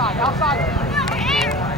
Outside, outside. That's a handball.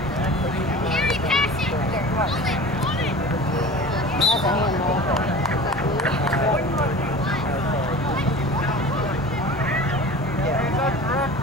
Is that correct?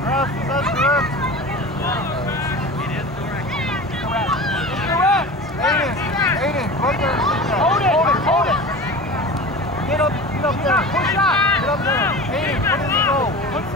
Ref, is that correct? Correct. Aiden, Aiden, right there. Hold it, hold it. Get up, get up there. Push up. Get up there. Aiden, put it in the goal. Put it in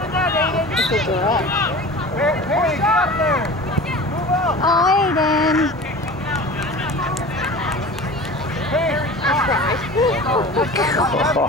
there, Aiden. Oh, Aiden.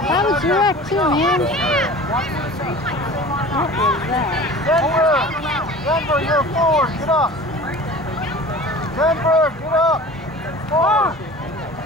That was direct too, man. What was that? Denver, Denver, you're forward. Get up. Denver, get up. Forward.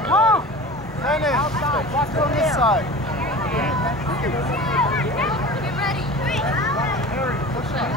Move. Dennis. Watch on this side. Perry, push up.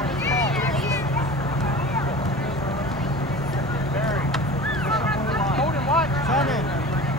Perry, push up on the line. Hold and watch. Shannon,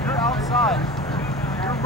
you're outside. You're right. We could have had a goal down there.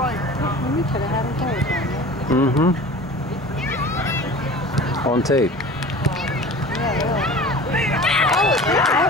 Mm-hmm. On tape. Oh,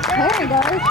there he goes.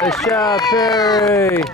Nice job, Perry.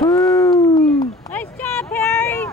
Woo! Nice job, Perry.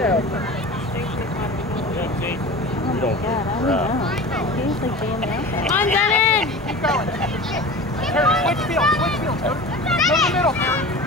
Oh my god, I don't know. He like out there. On, Denon. Keep going. Perry, switch field, switch field. Go, go to the middle, Perry.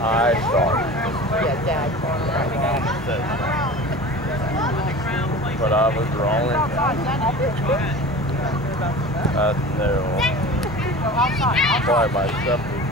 I saw. But I was wrong. Outside, outside. Sorry, my stuff was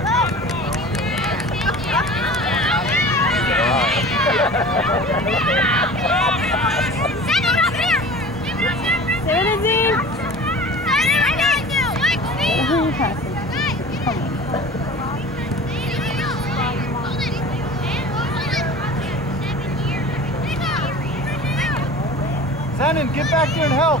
Shannon, get back there and help.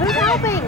Who's helping?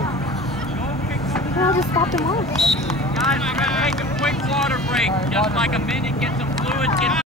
I'll just stop them off. Guys, we're gonna take a quick water break, just like a minute, get some fluids